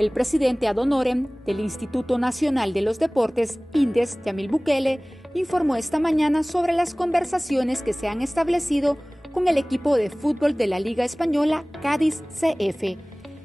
El presidente ad honorem del Instituto Nacional de los Deportes, INDES, Yamil Bukele, informó esta mañana sobre las conversaciones que se han establecido con el equipo de fútbol de la Liga Española Cádiz CF.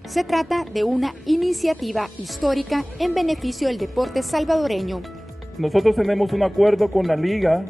Se trata de una iniciativa histórica en beneficio del deporte salvadoreño. Nosotros tenemos un acuerdo con la Liga,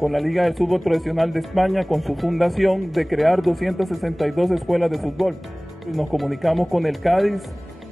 con la Liga del Fútbol Profesional de España, con su fundación, de crear 262 escuelas de fútbol nos comunicamos con el Cádiz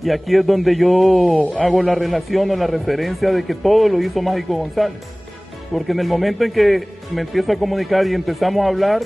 y aquí es donde yo hago la relación o la referencia de que todo lo hizo Mágico González. Porque en el momento en que me empiezo a comunicar y empezamos a hablar,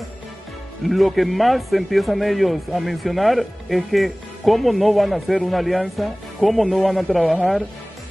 lo que más empiezan ellos a mencionar es que cómo no van a hacer una alianza, cómo no van a trabajar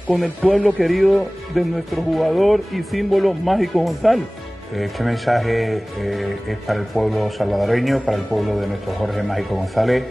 con el pueblo querido de nuestro jugador y símbolo Mágico González. Este mensaje eh, es para el pueblo salvadoreño, para el pueblo de nuestro Jorge Mágico González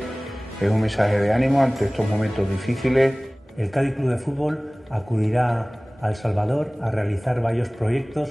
es un mensaje de ánimo ante estos momentos difíciles. El Cádiz Club de Fútbol acudirá a El Salvador a realizar varios proyectos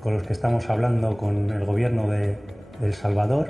con los que estamos hablando con el gobierno de, El Salvador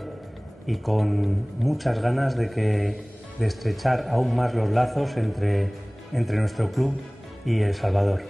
y con muchas ganas de, que, de estrechar aún más los lazos entre, entre nuestro club y El Salvador.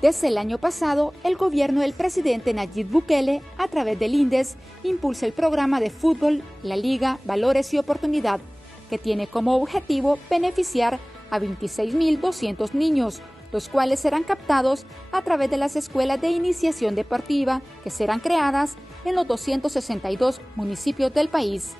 Desde el año pasado, el gobierno del presidente Nayib Bukele, a través del INDES, impulsa el programa de fútbol, la Liga, Valores y Oportunidad que tiene como objetivo beneficiar a 26.200 niños, los cuales serán captados a través de las escuelas de iniciación deportiva que serán creadas en los 262 municipios del país.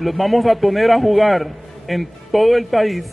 Los vamos a poner a jugar en todo el país,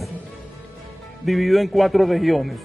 dividido en cuatro regiones.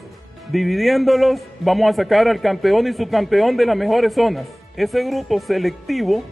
Dividiéndolos, vamos a sacar al campeón y subcampeón de las mejores zonas. Ese grupo selectivo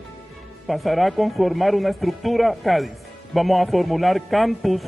pasará a conformar una estructura Cádiz Vamos a formular campus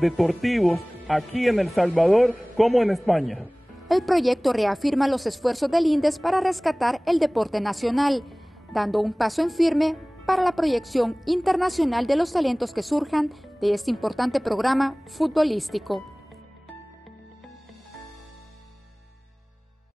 deportivos aquí en El Salvador como en España. El proyecto reafirma los esfuerzos del INDES para rescatar el deporte nacional, dando un paso en firme para la proyección internacional de los talentos que surjan de este importante programa futbolístico.